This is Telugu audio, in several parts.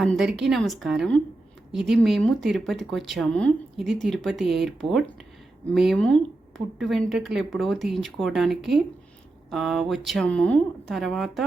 అందరికీ నమస్కారం. ఇది మేము తిరుపతికి వచ్చాము ఇది తిరుపతి ఎయిర్పోర్ట్. మేము పుట్టు వెంట్రుకలు ఎప్పుడో తీయించుకోవడానికి వచ్చాము. తర్వాత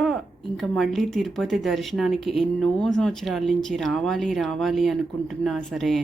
ఇంకా మళ్ళీ తిరుపతి దర్శనానికి ఎన్నో సంవత్సరాల నుంచి రావాలి రావాలి అనుకుంటున్నా సరే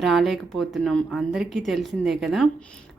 రాలేకపోతున్నాం. అందరికీ తెలిసిందే కదా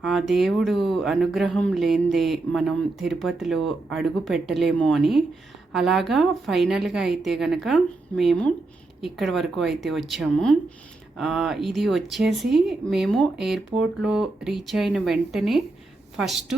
ఆ దేవుడు అనుగ్రహం లేనిదే మనం తిరుపతిలో అడుగు పెట్టలేము అని. అలాగా ఫైనల్గా అయితే గనక మేము ఇక్కడ వరకు అయితే వచ్చాము. ఇది వచ్చేసి మేము ఎయిర్పోర్ట్లో రీచ్ అయిన వెంటనే ఫస్ట్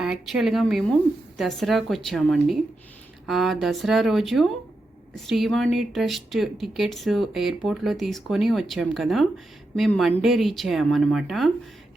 యాక్చువల్గా మేము దసరాకు వచ్చామండి. ఆ దసరా రోజు శ్రీవాణి ట్రస్ట్ టికెట్స్ ఎయిర్పోర్ట్లో తీసుకొని వచ్చాం కదా. మేము మండే రీచ్ అయ్యామన్నమాట.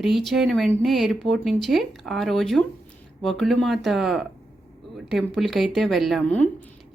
రీచ్ అయిన వెంటనే ఎయిర్పోర్ట్ నుంచే ఆ రోజు వకులుమాత టెంపుల్కి అయితే వెళ్ళాము.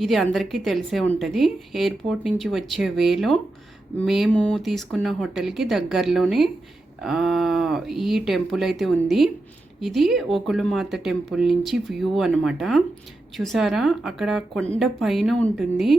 ఇది అందరికీ తెలిసే ఉంటుంది. ఎయిర్పోర్ట్ నుంచి వచ్చే వేలో మేము తీసుకున్న హోటల్కి దగ్గరలోనే ఈ టెంపుల్ అయితే ఉంది. ఇది ఒకలుమాత టెంపుల్ నుంచి వ్యూ అనమాట చూసారా? అక్కడ కొండ పైన ఉంటుంది.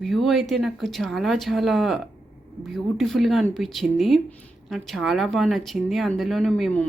వ్యూ అయితే నాకు చాలా చాలా బ్యూటిఫుల్గా అనిపించింది. నాకు చాలా బాగా నచ్చింది. అందులోనూ మేము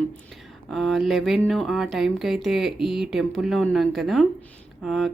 లెవెన్ ఆ టైంకి అయితే ఈ టెంపుల్లో ఉన్నాం కదా.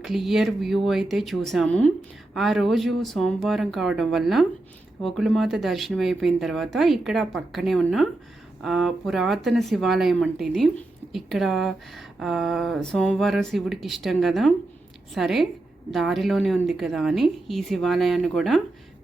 క్లియర్ వ్యూ అయితే చూసాము. ఆ రోజు సోమవారం కావడం వల్ల ఒకలుమాత దర్శనం అయిపోయిన తర్వాత ఇక్కడ పక్కనే ఉన్న పురాతన శివాలయం అంటే ఇది. ఇక్కడ సోమవారం శివుడికి ఇష్టం కదా. సరే దారిలోనే ఉంది కదా అని ఈ శివాలయాన్ని కూడా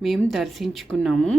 మేము దర్శించుకున్నాము.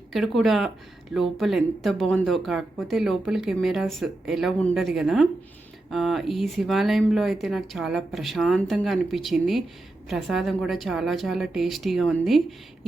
ఇక్కడ కూడా లోపల ఎంత బాగుందో. కాకపోతే లోపల కెమెరాస్ ఎలా ఉండదు కదా. ఈ శివాలయంలో అయితే నాకు చాలా ప్రశాంతంగా అనిపించింది. ప్రసాదం కూడా చాలా చాలా టేస్టీగా ఉంది.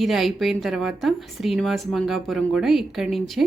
ఇది అయిపోయిన తర్వాత శ్రీనివాస మంగాపురం కూడా ఇక్కడి నుంచే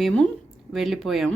మేము వెళ్ళిపోయాం.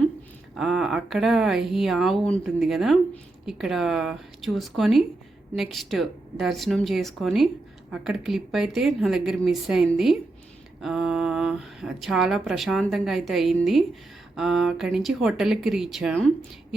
అక్కడ ఈ ఆవు ఉంటుంది కదా. ఇక్కడ చూసుకొని నెక్స్ట్ దర్శనం చేసుకొని అక్కడ క్లిప్ అయితే నా దగ్గర మిస్ అయింది. చాలా ప్రశాంతంగా అయితే అయింది. అక్కడి నుంచి హోటల్కి రీచ్. అయ్యాం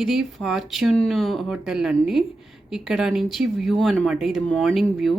ఇది ఫార్చ్యూన్ హోటల్ అండి. ఇక్కడ నుంచి వ్యూ అనమాట ఇది మార్నింగ్ వ్యూ.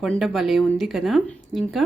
కొండ భలే ఉంది కదా. ఇంకా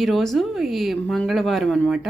ఈరోజు ఈ మంగళవారం అనమాట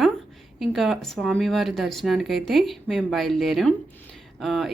ఇంకా స్వామివారి దర్శనానికైతే మేము బయలుదేరాం.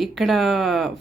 ఇక్కడ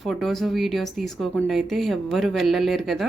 ఫొటోస్ వీడియోస్ తీసుకోకుండా అయితే ఎవ్వరు వెళ్ళలేరు కదా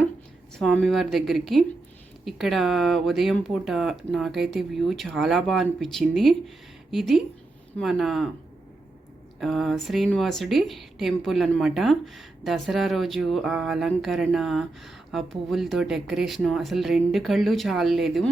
స్వామివారి దగ్గరికి. ఇక్కడ ఉదయం పూట నాకైతే వ్యూ చాలా బాగా అనిపించింది. ఇది మన శ్రీనివాసుడి టెంపుల్ అనమాట దసరా రోజు ఆ అలంకరణ ఆ పువ్వులతో డెకరేషను అసలు రెండు కళ్ళు చాలలేదు.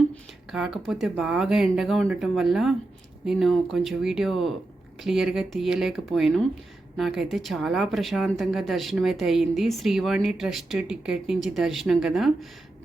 కాకపోతే బాగా ఎండగా ఉండటం వల్ల నేను కొంచెం వీడియో క్లియర్గా తీయలేకపోయాను. నాకైతే చాలా ప్రశాంతంగా దర్శనం అయితే అయ్యింది శ్రీవాణి ట్రస్ట్ టికెట్ నుంచి దర్శనం కదా.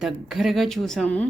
దగ్గరగా చూసాము.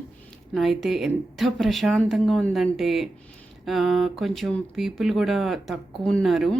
నా అయితే ఎంత ప్రశాంతంగా ఉందంటే కొంచెం పీపుల్ కూడా తక్కువ ఉన్నారు.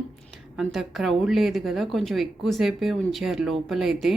అంత క్రౌడ్ లేదు కదా కొంచెం ఎక్కువసేపే ఉంచారు లోపలైతే.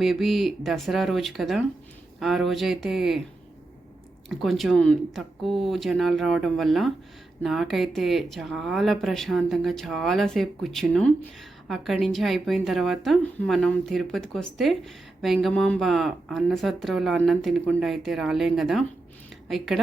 మేబీ దసరా రోజు కదా. ఆ రోజైతే కొంచెం తక్కువ జనాలు రావడం వల్ల నాకైతే చాలా ప్రశాంతంగా చాలాసేపు కూర్చున్నాం. అక్కడి నుంచి అయిపోయిన తర్వాత మనం తిరుపతికి వస్తే వెంగమాంబ అన్న సత్రంలో అన్నం తినకుండా అయితే రాలేం కదా. ఇక్కడ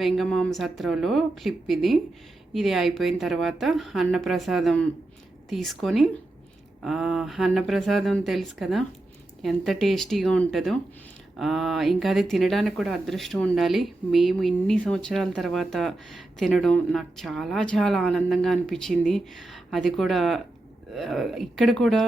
వెంగమాంబ సత్రంలో క్లిప్ ఇది. ఇది అయిపోయిన తర్వాత అన్నప్రసాదం తీసుకొని అన్నప్రసాదం తెలుసు కదా ఎంత టేస్టీగా ఉంటుందో. ఇంకా అది తినడానికి కూడా అదృష్టం ఉండాలి. మేము ఇన్ని సంవత్సరాల తర్వాత తినడం నాకు చాలా చాలా ఆనందంగా అనిపించింది. అది కూడా ఇక్కడ కూడా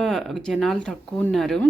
జనాలు తక్కువ ఉన్నారు.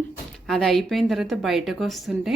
అది అయిపోయిన తర్వాత బయటకు వస్తుంటే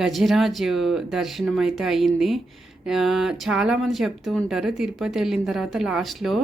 గజరాజ్ దర్శనం అయితే అయ్యింది చాలామంది చెప్తూ ఉంటారు తిరుపతి వెళ్ళిన తర్వాత లాస్ట్లో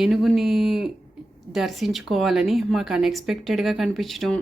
ఏనుగుని దర్శించుకోవాలని మాకు అన్ఎక్స్పెక్టెడ్గా కనిపించడం.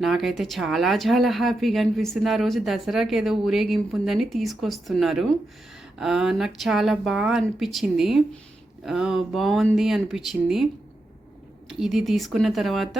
నాకైతే చాలా చాలా హ్యాపీగా అనిపిస్తుంది. ఆ రోజు దసరాకి ఏదో ఊరేగింపు ఉందని తీసుకొస్తున్నారు. నాకు చాలా బాగా అనిపించింది. బాగుంది అనిపించింది. ఇది తీసుకున్న తర్వాత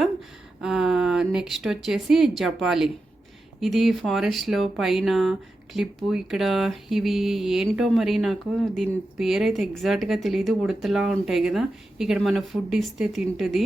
నెక్స్ట్ వచ్చేసి జపాలి. ఇది ఫారెస్ట్లో పైన క్లిప్పు. ఇక్కడ ఇవి ఏంటో మరి నాకు దీని పేరైతే ఎగ్జాక్ట్గా తెలియదు ఉడతలా ఉంటాయి కదా. ఇక్కడ మన ఫుడ్ ఇస్తే తింటుంది.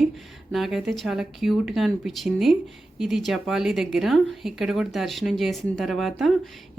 నాకైతే చాలా క్యూట్గా అనిపించింది. ఇది జపాలి దగ్గర. ఇక్కడ కూడా దర్శనం చేసిన తర్వాత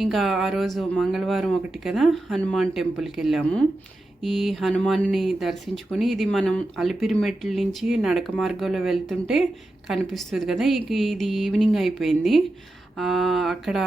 ఇంకా ఆ రోజు మంగళవారం ఒకటి కదా హనుమాన్ టెంపుల్కి వెళ్ళాము. ఈ హనుమాన్ని దర్శించుకొని ఇది మనం అలిపిరిమెట్ల నుంచి నడక మార్గంలో వెళ్తుంటే కనిపిస్తుంది కదా. ఇక ఇది ఈవినింగ్ అయిపోయింది. అక్కడ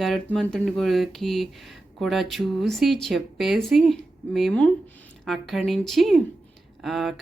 గరుత్మంతుని గుడికి కూడా చూసి చెప్పేసి మేము అక్కడి నుంచి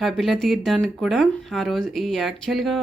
కపిల తీర్థానికి కూడా ఆ రోజు ఈ యాక్చువల్గా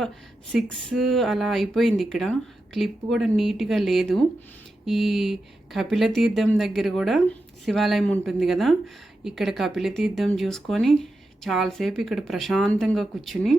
సిక్స్ అలా అయిపోయింది ఇక్కడ. క్లిప్ కూడా నీట్గా లేదు. ఈ కపిల తీర్థం దగ్గర కూడా శివాలయం ఉంటుంది కదా. ఇక్కడ కపిలతీర్థం చూసుకొని చాలాసేపు ఇక్కడ ప్రశాంతంగా కూర్చుని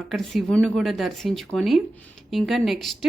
అక్కడ శివుణ్ణి కూడా దర్శించుకొని ఇంకా నెక్స్ట్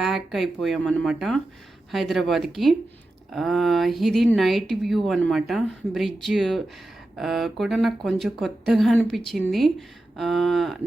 బ్యాక్ అయిపోయామన్నమాట హైదరాబాద్కి. ఇది నైట్ వ్యూ అనమాట బ్రిడ్జ్ కూడా నాకు కొంచెం కొత్తగా అనిపించింది.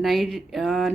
నైట్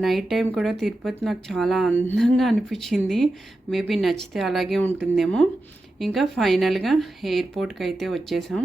నైట్ టైం కూడా తిరుపతి నాకు చాలా అందంగా అనిపించింది. మేబీ నచ్చితే అలాగే ఉంటుందేమో. ఇంకా ఫైనల్గా ఎయిర్పోర్ట్కి అయితే వచ్చేసాం.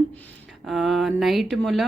నైట్ మూల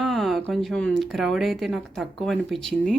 కొంచెం క్రౌడ్ అయితే నాకు తక్కువ అనిపించింది.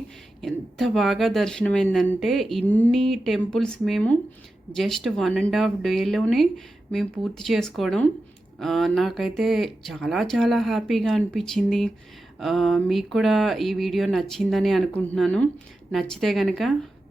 ఎంత బాగా దర్శనమైందంటే ఇన్ని టెంపుల్స్ మేము జస్ట్ వన్ అండ్ హాఫ్ డేలోనే మేము పూర్తి చేసుకోవడం. నాకైతే చాలా చాలా హ్యాపీగా అనిపించింది. మీకు కూడా ఈ వీడియో నచ్చిందని అనుకుంటున్నాను. నచ్చితే కనుక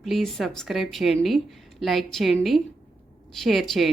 ప్లీజ్ సబ్స్క్రైబ్ చేయండి లైక్ చేయండి షేర్ చేయండి.